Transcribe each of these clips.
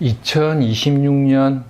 2026년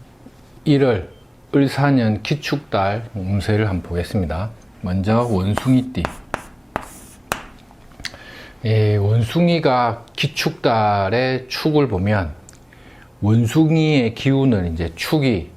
1월 을사년 기축달 운세를 한번 보겠습니다. 먼저 원숭이띠. 예, 원숭이가 기축달의 축을 보면 원숭이의 기운을 이제 축이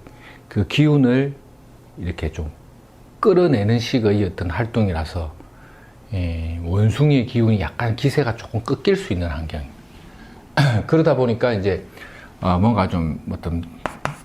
그 기운을 이렇게 좀 끌어내는 식의 어떤 활동이라서 예, 원숭이의 기운이 약간 기세가 조금 꺾일 수 있는 환경입니다. 그러다 보니까 이제 어, 뭔가 좀 어떤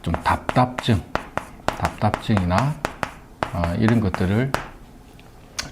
좀 답답증, 답답증이나 어, 이런 것들을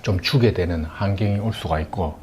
좀 주게 되는 환경이 올 수가 있고,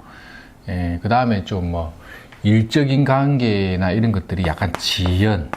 예, 그 다음에 좀 뭐 일적인 관계나 이런 것들이 약간 지연,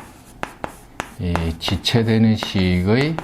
이 지체되는 식의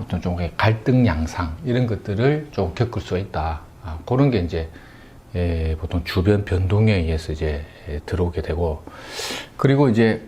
어떤 좀 갈등 양상 이런 것들을 좀 겪을 수 있다. 아, 그런 게 이제 예, 보통 주변 변동에 의해서 이제 예, 들어오게 되고 그리고 이제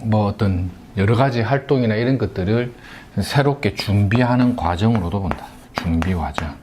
뭐 어떤 여러 가지 활동이나 이런 것들을 새롭게 준비하는 과정으로도 본다. 준비 과정.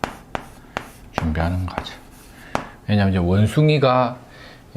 준비하는 과정. 왜냐하면 이제 원숭이가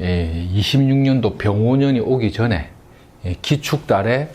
예, 26년도 병오년이 오기 전에 예, 기축달에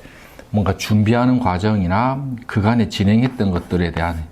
뭔가 준비하는 과정이나 그간에 진행했던 것들에 대한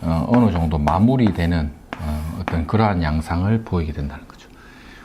어, 어느 정도 마무리되는 어, 어떤 그러한 양상을 보이게 된다는 거죠.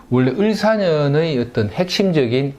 원래 을사년의 어떤 핵심적인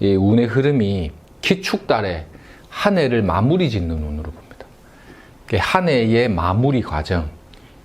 이 운의 흐름이 기축달에 한 해를 마무리 짓는 운으로 봅니다. 그한 해의 마무리 과정,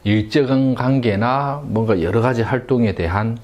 일정한 관계나 뭔가 여러 가지 활동에 대한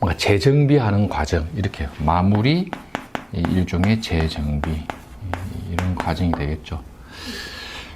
뭔가 재정비하는 과정, 이렇게 마무리, 일종의 재정비, 이런 과정이 되겠죠.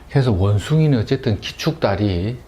그래서 원숭이는 어쨌든 기축달이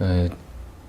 어,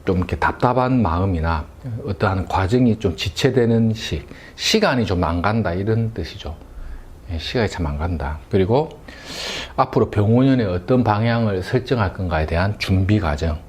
좀 이렇게 답답한 마음이나 어떠한 과정이 좀 지체되는 시, 시간이 좀 안 간다 이런 뜻이죠. 예, 시간이 참 안 간다. 그리고 앞으로 병원연의 어떤 방향을 설정할 건가에 대한 준비 과정,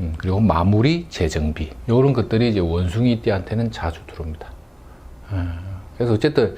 음, 그리고 마무리 재정비 이런 것들이 이제 원숭이 띠한테는 자주 들어옵니다. 아, 그래서 어쨌든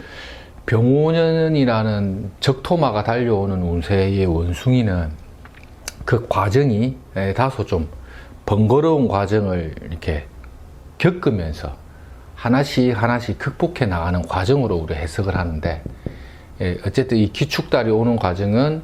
병원연이라는 적토마가 달려오는 운세의 원숭이는 그 과정이 예, 다소 좀 번거로운 과정을 이렇게 겪으면서 하나씩 하나씩 극복해 나가는 과정으로 우리 해석을 하는데 예, 어쨌든 이 기축달이 오는 과정은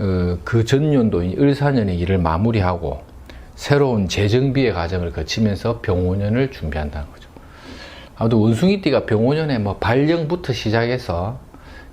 어, 그 전년도인 을사년의 일을 마무리하고 새로운 재정비의 과정을 거치면서 병오년을 준비한다는 거죠. 아무튼 원숭이띠가 병오년에 뭐 발령부터 시작해서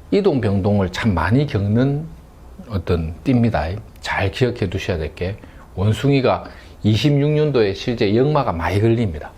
이동 병동을 참 많이 겪는 어떤 띠입니다. 잘 기억해 두셔야 될 게 원숭이가 26년도에 실제 역마가 많이 걸립니다.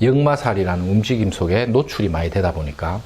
역마살이라는 움직임 속에 노출이 많이 되다 보니까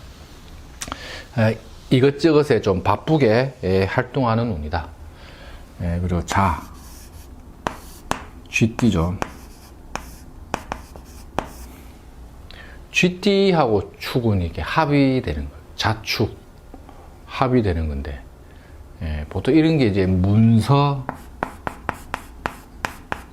이것저것에 좀 바쁘게 예, 활동하는 운이다. 예, 그리고 자, 쥐띠죠. 쥐띠하고 축은 이렇게 합의되는 거예요. 자축, 합의되는 건데, 예, 보통 이런 게 이제 문서,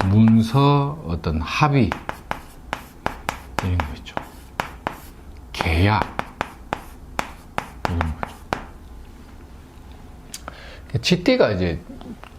문서 어떤 합의, 이런 거 있죠. 계약, 이런 거죠. 쥐띠가 이제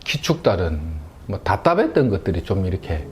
기축달은 뭐 답답했던 것들이 좀 이렇게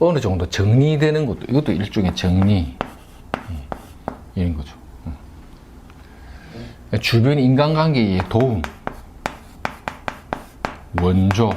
어느 정도 정리되는 것도, 이것도 일종의 정리, 예, 이런 거죠. 음. 주변 인간관계의 도움, 원조,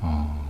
어,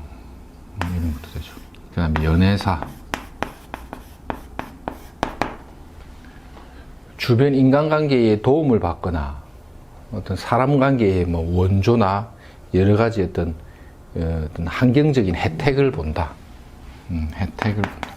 이런 것도 되죠. 그 연애사, 주변 인간관계에 도움을 받거나 어떤 사람 관계의 뭐 원조나 여러 가지 어떤, 어, 어떤 환경적인 혜택을 본다. 음, 혜택을 본다.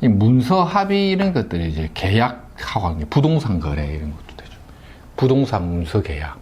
이 문서 합의 이런 것들이 이제 계약하고 부동산 거래 이런 것도 되죠. 부동산 문서 계약.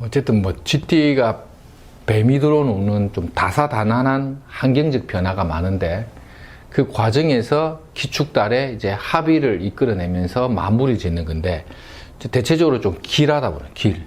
어쨌든 뭐 GT가 뱀이 들어오는 좀 다사다난한 환경적 변화가 많은데 그 과정에서 기축달에 이제 합의를 이끌어내면서 마무리 짓는 건데 대체적으로 좀 길하다 보네 길.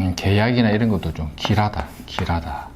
음, 계약이나 이런 것도 좀 길하다 길하다.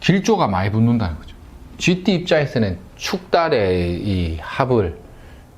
길조가 많이 붙는다는 거죠. GT 입장에서는 축달의 이 합을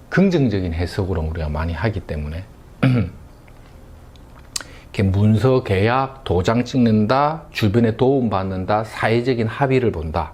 긍정적인 해석으로 우리가 많이 하기 때문에 이렇게 문서 계약 도장 찍는다 주변에 도움 받는다 사회적인 합의를 본다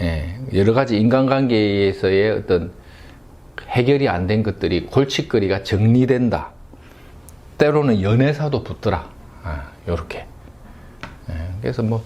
예, 여러 가지 인간관계에서의 어떤 해결이 안 된 것들이 골칫거리가 정리된다. 때로는 연애사도 붙더라. 아, 요렇게. 예, 그래서 뭐,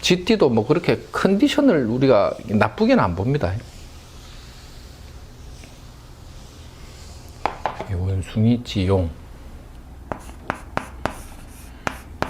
GT도 뭐 그렇게 컨디션을 우리가 나쁘게는 안 봅니다. 이 원숭이 지용.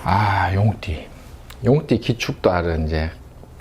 아, 용띠. 용띠 기축도 알은 이제,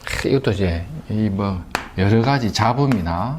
하, 이것도 이제, 이 뭐, 여러 가지 잡음이나,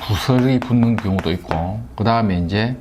구설이 붙는 경우도 있고, 그 다음에 이제,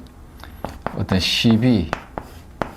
어떤 시비,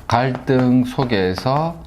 갈등 속에서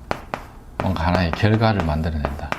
뭔가 하나의 결과를 만들어낸다.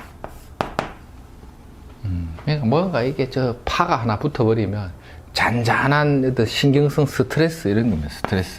음, 그러니까 뭔가 이게 저 파가 하나 붙어버리면 잔잔한 신경성 스트레스 이런 겁니다. 스트레스.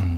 음.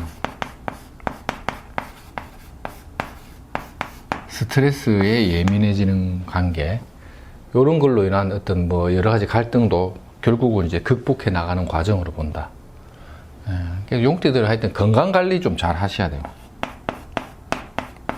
스트레스에 예민해지는 관계. 이런 걸로 인한 어떤 뭐 여러 가지 갈등도 결국은 이제 극복해 나가는 과정으로 본다. 예, 그래서 용띠들 하여튼 건강 관리 좀 잘 하셔야 돼요.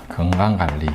건강 관리.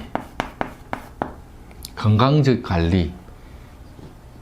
건강적 관리.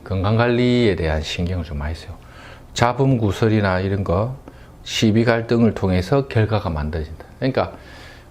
건강 관리에 대한 신경을 좀 많이 써요. 잡음 구설이나 이런 거 시비 갈등을 통해서 결과가 만들어진다. 그러니까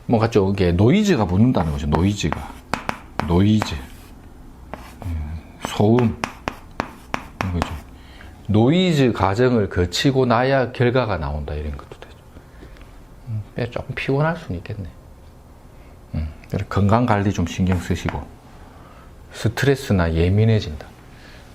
뭔가 좀 이게 노이즈가 붙는다는 거죠. 노이즈가. 노이즈. 음, 소음. 거죠. 노이즈 과정을 거치고 나야 결과가 나온다. 이런 것도 되죠. 음, 그래서 조금 피곤할 수는 있겠네. 음, 건강 관리 좀 신경 쓰시고 스트레스나 예민해진다.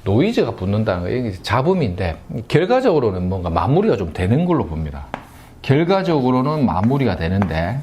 노이즈가 붙는다는 거 이게 잡음인데 결과적으로는 뭔가 마무리가 좀 되는 걸로 봅니다. 결과적으로는 마무리가 되는데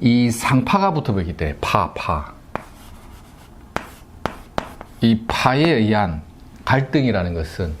이 상파가 붙어버리기 때문에 파, 파. 이 파에 의한 갈등이라는 것은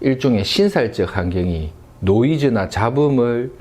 일종의 신살적 환경이 노이즈나 잡음을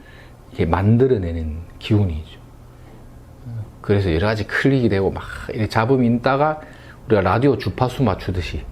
만들어내는 기운이죠. 그래서 여러 가지 클릭이 되고 막 잡음이 있다가 우리가 라디오 주파수 맞추듯이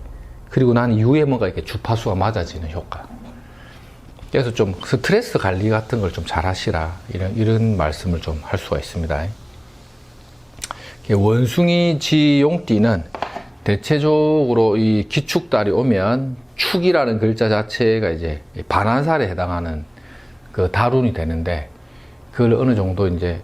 그리고 난 뭔가 이렇게 주파수가 맞아지는 효과. 그래서 좀 스트레스 관리 같은 걸 좀 잘 하시라 이런 이런 말씀을 좀 할 수가 있습니다. 원숭이 지용띠는 대체적으로 이 기축달이 오면 축이라는 글자 자체가 이제 반환살에 해당하는 그 다룬이 되는데 그걸 어느 정도 이제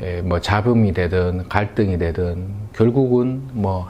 예, 뭐 잡음이 되든 갈등이 되든 결국은 뭐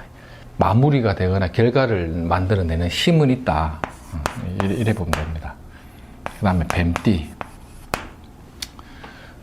마무리가 되거나 결과를 만들어내는 힘은 있다. 어, 이래, 이래 보면 됩니다. 그 다음에 뱀띠.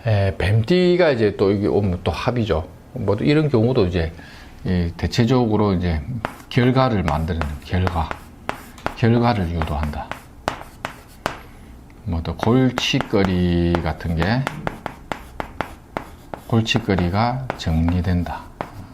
에, 뱀띠가 이제 또 이게 오면 또 합이죠. 뭐 이런 경우도 이제 이 대체적으로 이제 결과를 만드는 결과, 결과를 유도한다. 뭐 또 골칫거리 같은 게 골칫거리가 정리된다.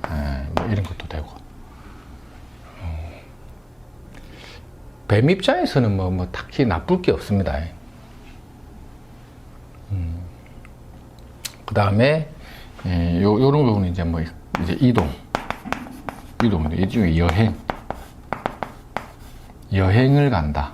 에, 뭐 이런 것도 되고. 뱀 입장에서는 뭐, 뭐 딱히 나쁠 게 없습니다. 음. 그 다음에, 예, 요, 요런 부분은 이제 뭐, 이제 이동. 이동, 일종의 여행. 여행을 간다.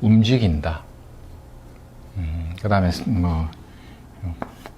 움직인다. 음, 그 다음에 뭐,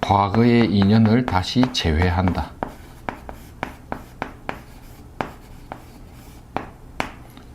과거의 인연을 다시 재회한다.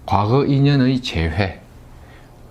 과거 인연의 재회.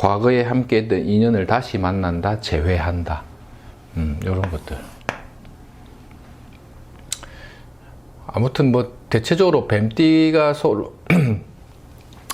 과거에 함께했던 인연을 다시 만난다, 재회한다. 음, 이런 것들. 아무튼 뭐 대체적으로 뱀띠가 서로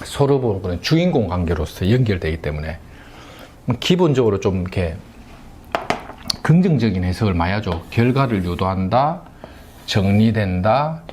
서로 보는 거는 주인공 관계로서 연결되기 때문에 기본적으로 좀 이렇게 긍정적인 해석을 많이 하죠. 결과를 유도한다, 정리된다,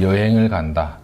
여행을 간다.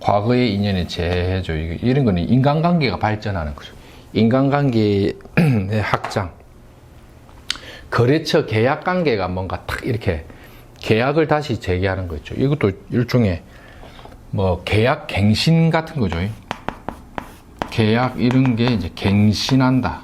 과거의 인연의 재해죠. 이런 거는 인간관계가 발전하는 거죠. 인간관계의 확장. 거래처 계약 관계가 뭔가 탁 이렇게 계약을 다시 재개하는 거죠. 이것도 일종의 뭐 계약 갱신 같은 거죠. 계약 이런 게 이제 갱신한다.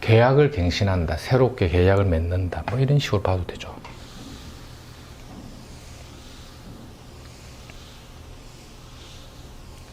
계약을 갱신한다. 새롭게 계약을 맺는다. 뭐 이런 식으로 봐도 되죠.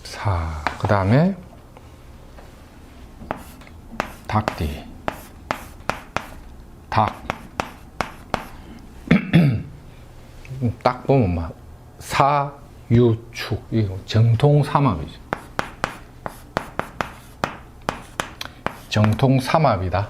사, 그 다음에 닭띠. 닭. 음, 딱 보면 막 사유축 이거 정통 삼합이죠. 정통 삼합이다.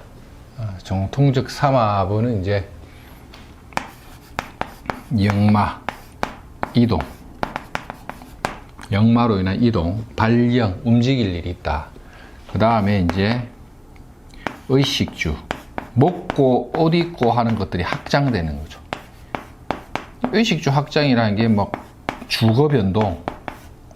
어, 정통적 삼합은 이제 영마 이동 영마로 인한 이동 발령 움직일 일이 있다. 그 다음에 이제 의식주 먹고 옷 입고 하는 것들이 확장되는 거죠. 의식주 확장이라는 게뭐 주거 변동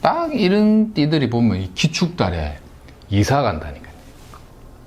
딱 이런 띠들이 보면 이 기축달에 이사 간다니까요.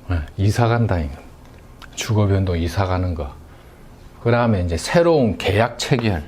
네, 이사 간다니까. 주거 변동 이사 가는 거. 그 다음에 이제 새로운 계약 체결.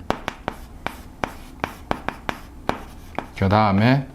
그 다음에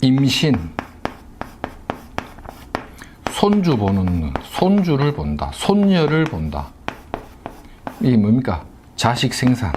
임신. 손주 보는 눈. 손주를 본다. 손녀를 본다. 이게 뭡니까? 자식 생산.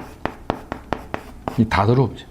이 다 들어오죠.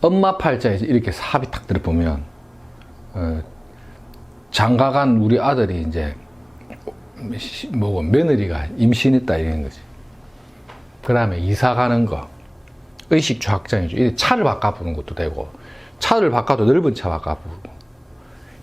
엄마 팔자에서 이렇게 삽이 탁 들어보면 어, 장가간 우리 아들이 이제 뭐고 며느리가 임신했다 이런 거지. 그 다음에 이사 가는 거 의식주 확장이죠. 이 차를 바꿔보는 것도 되고 차를 바꿔도 넓은 차 바꿔보고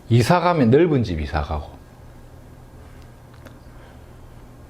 이사 가면 넓은 집 이사 가고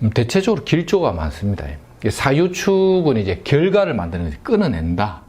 음, 대체적으로 길조가 많습니다. 사유축은 이제 결과를 만드는 거지 끊어낸다.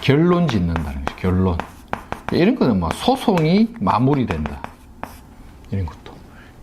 결론 짓는다는 거죠. 결론. 이런 거는 뭐 소송이 마무리된다. 이런 것도.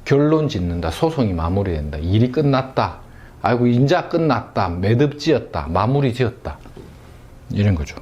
결론 짓는다. 소송이 마무리된다. 일이 끝났다. 아이고 인자 끝났다. 매듭 지었다. 마무리 지었다. 이런 거죠.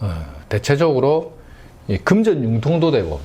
어, 대체적으로 이 금전 융통도 되고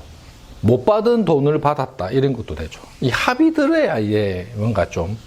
못 받은 돈을 받았다. 이런 것도 되죠. 이 합이 들어야 이게 뭔가 좀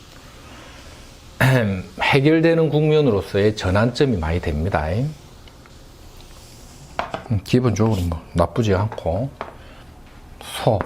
해결되는 국면으로서의 전환점이 많이 됩니다. 음, 기본적으로 뭐 나쁘지 않고 소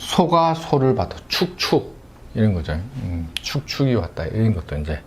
소가 소를 받아 축축 이런 거죠. 음, 축축이 왔다 이런 것도 이제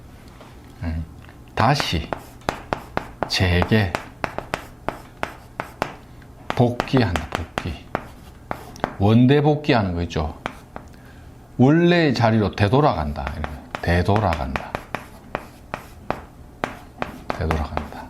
음, 다시 재개 복귀한다 복귀 원대 복귀하는 거 있죠. 원래 자리로 되돌아간다. 되돌아간다. 되돌아간다.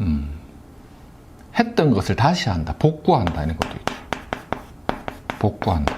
음. 했던 것을 다시 한다. 복구한다. 이런 것도. 복구한다.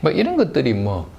뭐 이런 것들이 뭐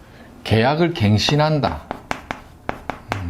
계약을 갱신한다. 음.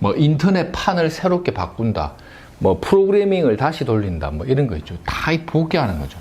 뭐 인터넷 판을 새롭게 바꾼다. 뭐 프로그래밍을 다시 돌린다. 뭐 이런 거 있죠. 다이 복귀하는 거죠.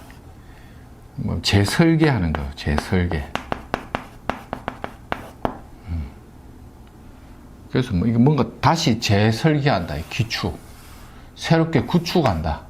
뭐 재설계하는 거, 재설계. 음. 그래서 뭐 이게 뭔가 다시 재설계한다, 이 기축. 새롭게 구축한다.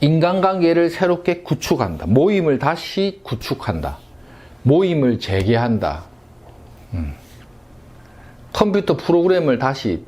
인간관계를 새롭게 구축한다. 모임을 다시 구축한다. 모임을 재개한다. 음. 컴퓨터 프로그램을 다시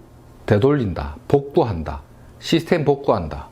되돌린다. 복구한다. 시스템 복구한다.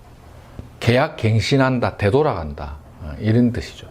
계약 갱신한다, 되돌아간다. 어, 이런 뜻이죠.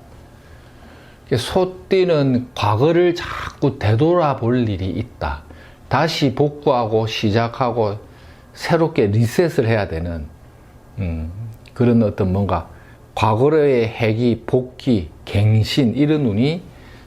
소띠는 과거를 자꾸 되돌아볼 일이 있다. 다시 복구하고 시작하고 새롭게 리셋을 해야 되는 음, 그런 어떤 뭔가 과거의 핵이 복귀, 갱신 이런 눈이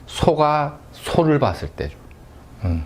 소가 소를 봤을 때죠. 음.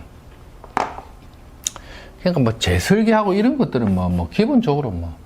그러니까 뭐 재설계하고 이런 것들은 뭐, 뭐 기본적으로 뭐,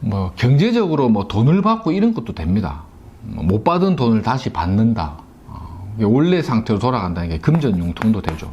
뭐 경제적으로 뭐 돈을 받고 이런 것도 됩니다. 뭐못 받은 돈을 다시 받는다. 어, 원래 상태로 돌아간다는 게 금전 융통도 되죠.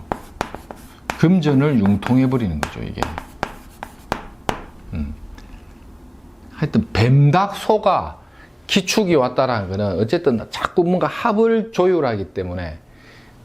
금전을 융통해 버리는 거죠 이게. 음. 하여튼 뱀닭 소가 기축이 왔다라는 거는 어쨌든 자꾸 뭔가 합을 조율하기 때문에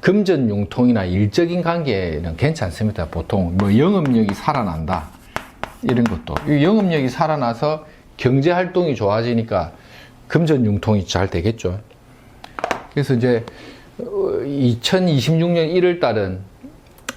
금전 융통이나 일적인 관계는 괜찮습니다. 보통 뭐 영업력이 살아난다. 이런 것도. 이 영업력이 살아나서 경제 활동이 좋아지니까 금전 융통이 잘 되겠죠. 그래서 이제 2026년 1월 달은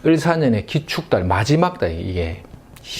을사년의 기축달 마지막 달 이게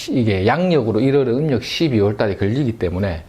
이게 양력으로 1월에 음력 12월 달에 걸리기 때문에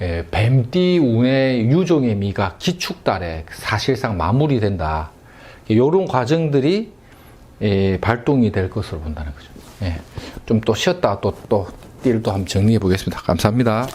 예, 뱀띠 운의 유종의 미가 기축달에 사실상 마무리된다. 이런 과정들이 예, 발동이 될 것으로 본다는 거죠. 예. 좀 또 쉬었다 또, 또, 띠를 또 한번 정리해 보겠습니다. 감사합니다.